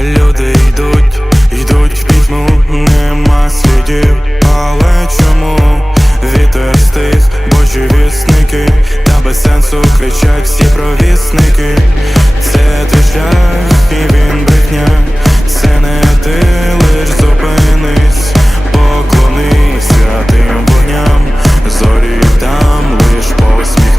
Люди йдуть, йдуть в пітьму, нема слідів, але чому вітер стих, божі вісники, та без сенсу кричать всі провісники. Це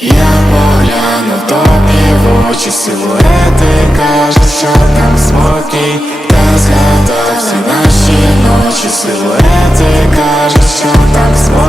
Я поглянув тобі в очі силуети кажуть, що там спокій Та згадав всі наші ночі силуети кажуть, що там спокій